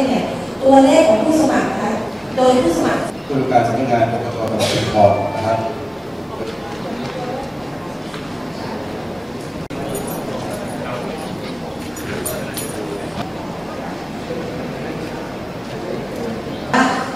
ศเนี่ยตัวเลขของผู้สมัครนะคะโดยผู้สมัครผู้ดูการสำนักงานกกตจังหวัดชุมพรนะครับ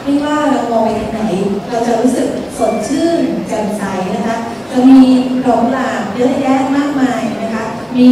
ไม่ว่าเรามองไปทางไหน เราจะรู้สึกสดชื่นแจ่มใสนะคะ จะมีหลงหลามเยอะแยะมากมายนะคะ มี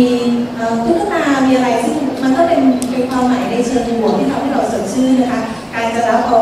เอ่อตุ๊กตา มีอะไรซึ่ง มันก็เป็นเป็นความหมายในเชิงบวกที่ทำให้เราสดชื่นนะคะ การจะรับเอา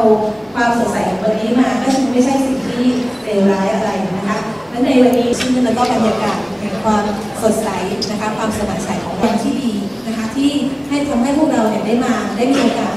ความสดใสของวันนี้มาก็คือไม่ใช่สิ่งที่เลวร้ายอะไรนะคะและในวันนี้ชื่นแล้วก็บรรยากาศแห่งความสดใสนะคะ ความสมัครใจของวันที่ดีนะคะ ที่ให้ทำให้พวกเราเนี่ยได้มาได้มีโอกาส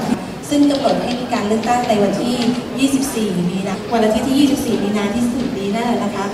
ซึ่งกำหนดให้มีการเลือกตั้งในวันที่ 24 มีนาวันอาทิตย์ที่ 24 มีนาที่สุดนี้นั่นแหละนะคะ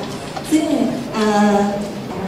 ซึ่ง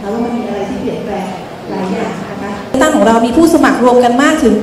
แล้วมันมีอะไรที่เปลี่ยนแปลง หลายอย่างนะคะเลือกตั้งของเรามีผู้สมัครรวมกันมากถึง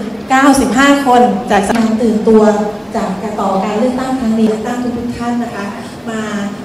95 คนจากสการตื่นตัวจากการต่อการเลือกตั้งครั้งนี้เลือกตั้งทุกๆท่านนะคะ มา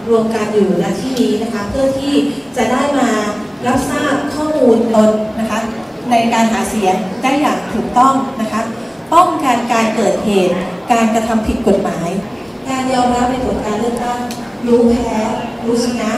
รวมกันอยู่ณที่นี้นะคะ เพื่อที่จะได้มารับทราบข้อมูลตนนะคะ ในการหาเสียงได้อย่างถูกต้องนะคะ ป้องกันการเกิดเหตุการกระทำผิดกฎหมาย การยอมรับในผลการเลือกตั้งรู้แพ้ รู้ชนะ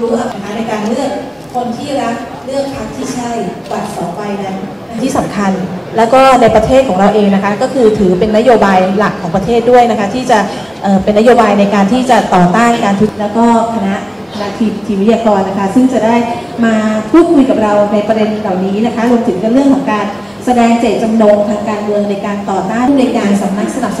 รู้อับนะคะในการเลือก คนที่รักเลือกพรรคที่ใช่กว่าสองใบนั้นที่สำคัญ แล้วก็ในประเทศของเราเองนะคะ ก็คือถือเป็นนโยบายหลักของประเทศด้วยนะคะ ที่จะเเป็นนโยบายในการที่จะต่อต้านการทุจริตแล้วก็คณะคณะทีทีวิทยากรนะคะ ซึ่งจะได้มาพูดคุยกับเราในประเด็นเหล่านี้นะคะรวมถึงกันเรื่องของการแสดงเจตจำนงทางการเมืองในการต่อต้านในการสำนักสนับส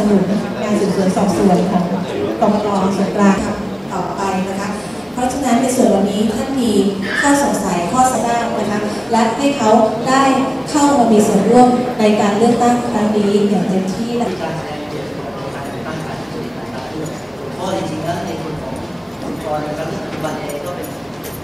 นุนการสืบสวนสอบสวนของกองรส่วนกลางต่อไปนะคะ ราะฉะนั้นในส่วนเหล่านี้ท่านมีข้อสงสัยข้อสะด้างนะคะและให้เขาได้เข้ามามีส่วนร่วมในการเลือกตั้งครั้งนี้อย่างเต็มที่นะคะการแสดงเจตจำนงของการตั้งการทุจริตต่างๆด้วยเพราะจริงๆแล้วในส่วนขององค์กรนะครับปัจจุบันเองก็เป็น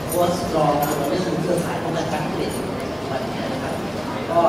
โค้ชรองเกี่ยวกับเรื่องเครือข่ายป้องกันการทุจริตในปัจจุบันนี้นะครับ ก็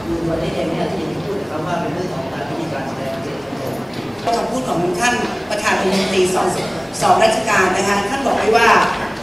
คือวันนี้เองเนี่ยที่พูดนะครับว่าเป็นเรื่องของการวิธีการแสดงเจตจำนงคำพูดของท่านประธานองค์มนตรีสองสิบ องราชการนะคะท่านบอกไว้ว่า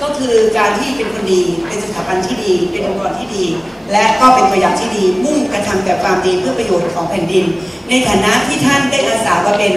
ก็คือการที่เป็นคนดีเป็นสถาบันที่ดี เป็นองค์กรที่ดี และก็เป็นตัวอย่างที่ดี มุ่งกระทำแต่ความดีเพื่อประโยชน์ของแผ่นดิน ในฐานะที่ท่านได้อาสามาเป็น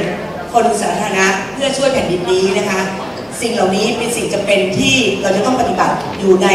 คนสาธารณะเพื่อช่วยแผ่นดินนี้นะคะ สิ่งเหล่านี้เป็นสิ่งจำเป็นที่เราจะต้องปฏิบัติอยู่ใน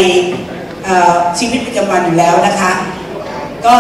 ชีวิตประจำวันอยู่แล้วนะคะ ก็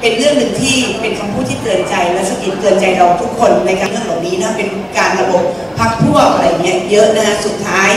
เป็นเรื่องหนึ่งที่เป็นคำพูดที่เตือนใจและสะกิดเตือนใจเราทุกคนในการเรื่องเหล่านี้นะเป็นการระบบพักพวกอะไรเงี้ยเยอะนะฮะสุดท้าย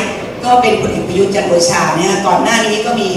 ก็เป็นพลเอกประยุทธ์จันทร์โอชาเนี่ยก่อนหน้านี้ก็มี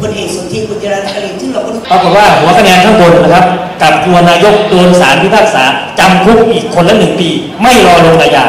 พลเอกสุทรีบุญยรัตน์กลินซึ่งเราก็รู้ปรากฏว่าหัวคะแนนข้างบนนะครับกับตัวนายกโดนศาลพิพากษาจำคุกอีกคนละหนึ่งปี ไม่รอลงอาญา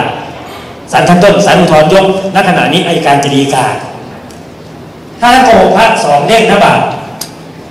ศาลชั้นต้นศาลอุทธรณ์ยกณขณะนี้อัยการจะดีกาถ้าท่านโกหกพระสองเด้งนะบาท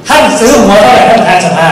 ท่านซื้อหัวเท่าไหร่ท่านประธานสภา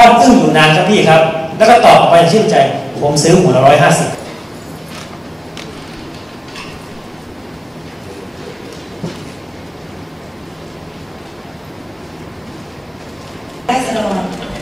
ท่านอึ้งอยู่นานครับพี่ครับ แล้วก็ตอบไปชื่นใจ ผมซื้อหัวละร้อยห้าสิบ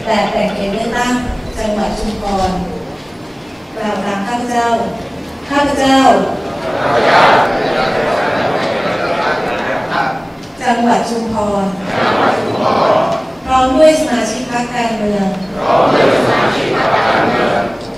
แต่แบ่งเขตเลือกตั้งจังหวัดชุมพรกล่าวตามข้าพเจ้า ข้าพเจ้า จังหวัดชุมพร พร้อมด้วยสมาชิกพรรคการเมือง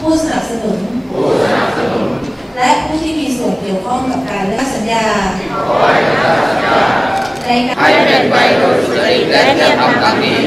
ผู้สนับสนุน และผู้ที่มีส่วนเกี่ยวข้องกับการเลือกสัญญาในการให้เป็นไปโดยสุจริตและเที่ยงธรรมทั้งนี้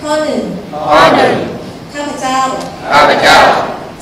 ข้อหนึ่งข้อหนึ่งข้าพเจ้าข้าพเจ้า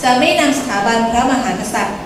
จะไม่นำสถาบันพระมหากษัตริย์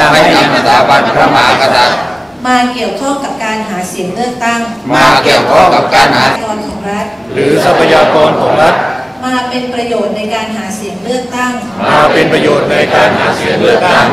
จะไม่นำสถาบันพระมหากษัตริย์มาเกี่ยวข้องกับการหาเสียงเลือกตั้ง มาเกี่ยวข้องกับการหา ทรัพยากรของรัฐ มาเป็นประโยชน์ในการหาเสียงเลือกตั้ง มาเป็นประโยชน์ในการหาเสียงเลือกตั้ง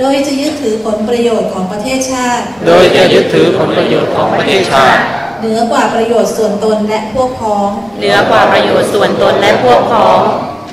โดยจะยึดถือผลประโยชน์ของประเทศชาติ โดยจะยึดถือผลประโยชน์ของประเทศชาติเหนือกว่าประโยชน์ส่วนตนและพวกพ้อง เหนือกว่าประโยชน์ส่วนตนและพวกพ้อง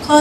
ข้อ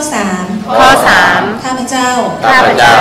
ข้อ 3 ข้าพเจ้า ข้าพเจ้า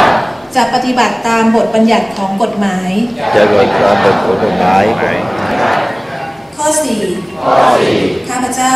จะปฏิบัติตามบทบัญญัติของกฎหมาย จะโดยความเป็นผลกฎหมาย ข้อ4ข้าพเจ้า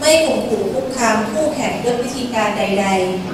ไม่ข่มขู่คุกคามคู่แข่งด้วยวิธีการใดๆ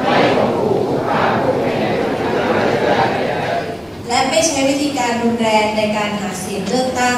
และไม่ใช้วิธีการรุนแรงในการหาเสียงเลือกตั้ง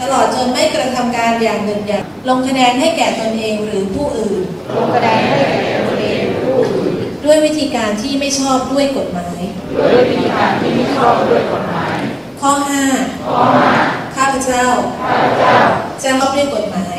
ตลอดจนไม่กระทำการอย่างหนึ่งอย่างลงคะแนนให้แก่ตนเองหรือผู้อื่น ลงคะแนนให้แก่ตนเองผู้อื่น ด้วยวิธีการที่ไม่ชอบด้วยกฎหมาย ด้วยวิธีการที่ไม่ชอบด้วยกฎหมาย ข้อ5ข้อ5ข้าพเจ้า ข้าพเจ้าจะชอบด้วยกฎหมาย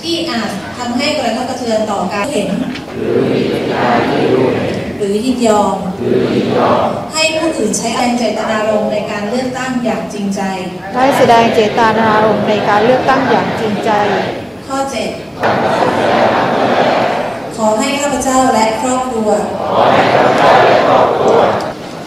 ที่อาจทำให้กระทบกระเทือนต่อการเห็นหรือยินยอม ให้ผู้อื่นใช้แรงเจตนารมณ์ในการเลือกตั้งอย่างจริงใจ ได้แสดงเจตนารมณ์ในการเลือกตั้งอย่างจริงใจ ข้อ 7ขอให้ข้าพเจ้าและครอบครัว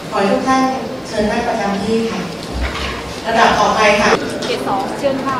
ขอให้ทุกท่านเชิญนั่งประจำที่ค่ะ ระดับต่อไปค่ะ เขตสองเชิญค่ะ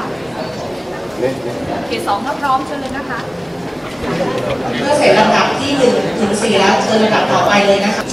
เขตสองถ้าพร้อมเชิญเลยนะคะ เมื่อเสร็จลำดับที่หนึ่งถึงสี่แล้วเชิญระดับต่อไปเลยนะคะ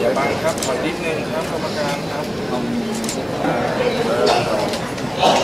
อย่าบังครับถอยนิดนึงครับกรรมการครับเ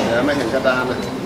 ดี๋ยวไม่เห็นกระดานเลย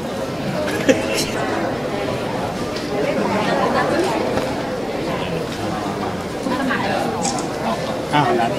อ้าวนั้น